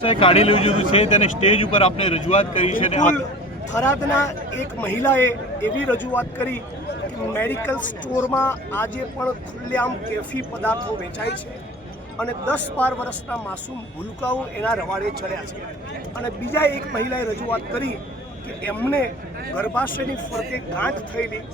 કાઢી લેવું જોયું છે તેને સ્ટેજ ઉપર આપણે રજૂઆત કરી છે થરાદના એક મહિલાએ એવી રજૂઆત કરી કે મેડિકલ સ્ટોરમાં આજે પણ ખુલ્લેઆમ કેફી પદાર્થો વેચાય છે અને દસ બાર વર્ષના માસૂમ ભૂલકાઓ એના રવાડે ચડ્યા છે. અને બીજા એક મહિલાએ રજૂઆત કરી કે એમને ગર્ભાશયની ફરતે ગાંઠ થયેલી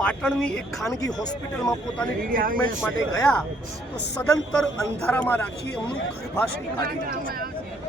પાટણની એક ખાનગી હોસ્પિટલમાં પોતાની ટ્રીટમેન્ટ માટે ગયા, તો સદંતર અંધારામાં રાખી એમનું ગર્ભાશય કાઢી દીધું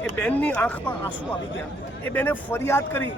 એ બેનની આંખમાં આંસુ આવી ગયા. એ બેને ફરિયાદ કરી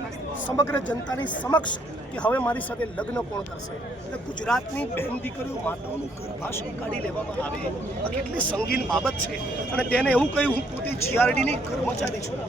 સમગ્ર જનતાની સમક્ષ કે હવે મારી સાથે લગ્ન કોણ કરશે? એટલે ગુજરાતની બહેન દીકરીઓ માતાઓનું ગર્ભાશય કાઢી લેવામાં આવે. આ કેટલી સંગીન બાબત છે. અને તેને એવું કહ્યું, હું પોતે જીઆરડીની કર્મચારી છું.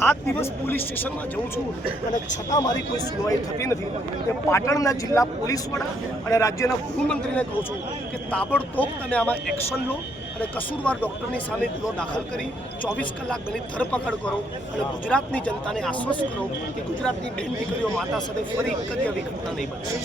રાત દિવસ પોલીસ સ્ટેશનમાં જઉં છું. અને છતાં મારી કોઈ સુનવાઈ થતી નથી. તે પાટણના જિલ્લા પોલીસ વડા અને રાજ્યના ગૃહમંત્રીને કહું છું કે તાબડતોબ તમે આમાં એક્શન લો. અને કસૂરવાર ડૉક્ટરની સામે ગુનો દાખલ કરી ચોવીસ કલાક બની ધરપકડ કરો અને ગુજરાતની જનતાને આશ્વસ્ત કરો કે ગુજરાતની બહેન દીકરીઓ માતા સાથે ફરી કદી આવી ઘટના નહીં બનશે